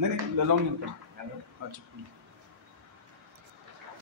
नहीं नहीं लॉन्ग नहीं अच्छा